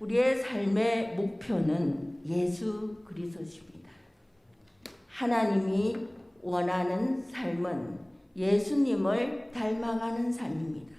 우리의 삶의 목표는 예수 그리스도십니다. 하나님이 원하는 삶은 예수님을 닮아가는 삶입니다.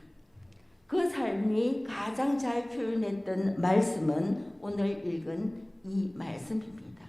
그 삶이 가장 잘 표현했던 말씀은 오늘 읽은 이 말씀입니다.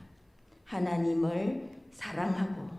하나님을 사랑하고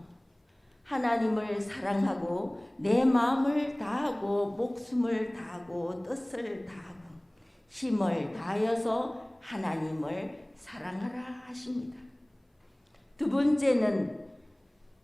하나님을 사랑하고 내 마음을 다하고 목숨을 다하고 뜻을 다하고 힘을 다하여서 하나님을 사랑하라 하십니다. 두 번째는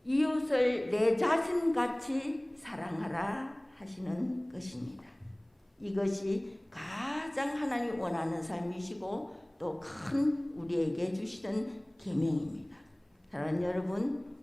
이웃을 내 자신같이 사랑하라 하시는 것입니다. 이것이 가장 하나님 원하는 삶이시고 또 큰 우리에게 주시는 계명입니다. 사랑하는 여러분,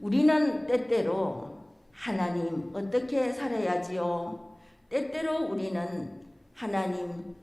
우리는 때때로 하나님 어떻게 살아야지요? 때때로 우리는 하나님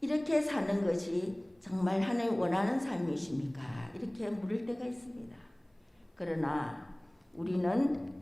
이렇게 사는 것이 정말 하나님 원하는 삶이십니까? 이렇게 물을 때가 있습니다. 그러나 우리는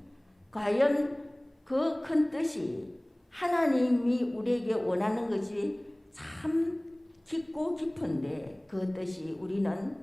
과연 그 큰 뜻이 하나님이 우리에게 원하는 것이 참 깊고 깊은데 그 뜻이 우리는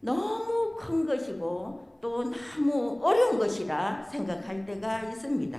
너무 큰 것이고 또 너무 어려운 것이라 생각할 때가 있습니다.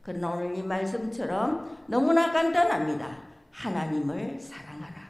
그러나 오늘 이 말씀처럼 너무나 간단합니다. 하나님을 사랑하라.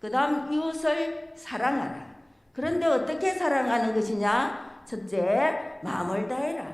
그 다음 이웃을 사랑하라. 그런데 어떻게 사랑하는 것이냐? 첫째, 마음을 다해라.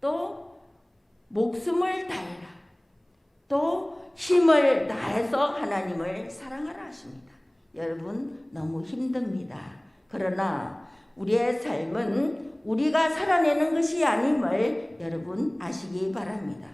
또, 목숨을 다해라. 또, 힘을 다해서 하나님을 사랑하라 하십니다. 여러분, 너무 힘듭니다. 그러나, 우리의 삶은 우리가 살아내는 것이 아님을 여러분 아시기 바랍니다.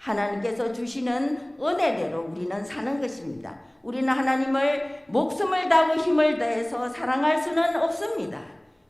하나님께서 주시는 은혜대로 우리는 사는 것입니다. 우리는 하나님을 목숨을 다하고 힘을 다해서 사랑할 수는 없습니다.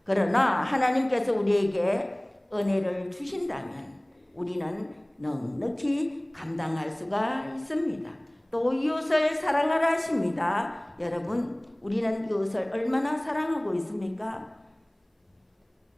그러나 하나님께서 우리에게 은혜를 주신다면 우리는 넉넉히 감당할 수가 있습니다. 또 이웃을 사랑하라 하십니다. 여러분, 우리는 이웃을 얼마나 사랑하고 있습니까?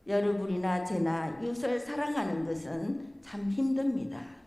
여러분이나 제나 이웃을 사랑하는 것은 참 힘듭니다.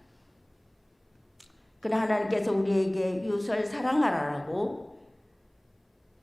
그러나 하나님께서 우리에게 이웃을 사랑하라고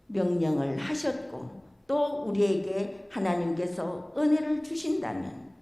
명령을 하셨고 또 우리에게 하나님께서 은혜를 주신다면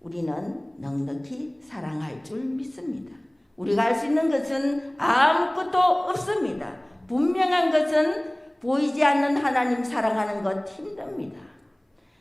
우리는 넉넉히 사랑할 줄 믿습니다. 우리가 할 수 있는 것은 아무것도 없습니다. 분명한 것은 보이지 않는 하나님 사랑하는 것 힘듭니다.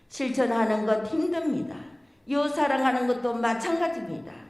실천하는 것 힘듭니다. 이웃 사랑하는 것도 마찬가지입니다.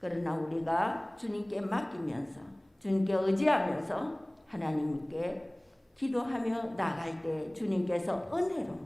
그러나 우리가 주님께 맡기면서 주님께 의지하면서 하나님께 기도하며 나갈 때 주님께서 은혜로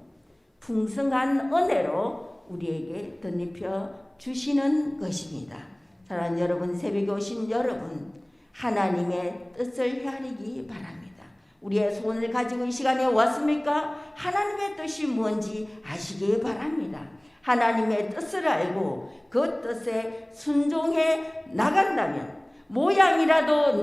풍성한 은혜로 우리에게 덧입혀 주시는 것입니다. 사랑하는 여러분 새벽에 오신 여러분 하나님의 뜻을 헤아리기 바랍니다. 우리의 손을 가지고 이 시간에 왔습니까? 하나님의 뜻이 뭔지 아시기 바랍니다. 하나님의 뜻을 알고 그 뜻에 순종해 나간다면 모양이라도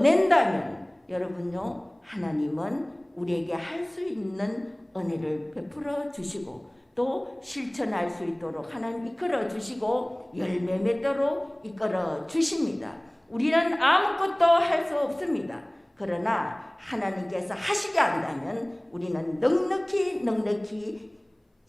낸다면 여러분요 하나님은 우리에게 할 수 있는 은혜를 베풀어 주시고 또 실천할 수 있도록 하나님 이끌어 주시고 열매 맺도록 이끌어 주십니다. 우리는 아무것도 할 수 없습니다. 그러나 하나님께서 하시게 한다면 우리는 넉넉히 넉넉히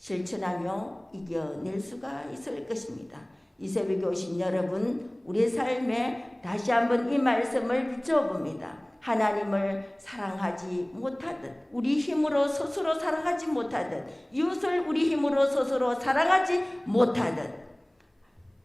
실천하며 이겨낼 수가 있을 것입니다. 이 새벽에 오신 여러분, 우리 삶에 다시 한번 이 말씀을 비춰봅니다. 하나님을 사랑하지 못하듯, 우리 힘으로 스스로 사랑하지 못하듯, 이웃을 우리 힘으로 스스로 사랑하지 못하듯,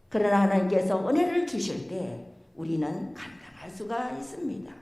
그러나 하나님께서 은혜를 주실 때 우리는 감당할 수가 있습니다.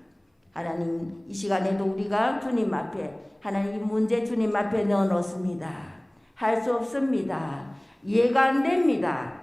하나님, 이 시간에도 우리가 주님 앞에, 하나님 이 문제 주님 앞에 넣어놓습니다. 할 수 없습니다. 이해가 안 됩니다.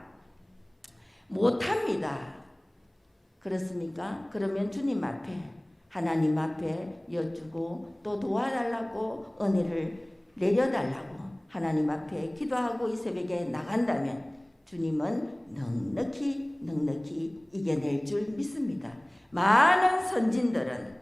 못합니다. 그렇습니까? 그러면 주님 앞에, 하나님 앞에 여쭈고 또 도와달라고 은혜를 내려달라고 하나님 앞에 기도하고 이 새벽에 나간다면 주님은 넉넉히 넉넉히 이겨낼 줄 믿습니다. 많은 선진들은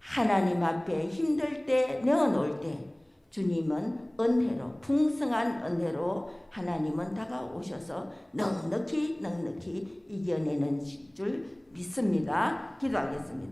하나님 앞에 힘들 때 내어놓을 때 주님은 은혜로 풍성한 은혜로 하나님은 다가오셔서 넉넉히 넉넉히 이겨내는 줄 믿습니다. 기도하겠습니다.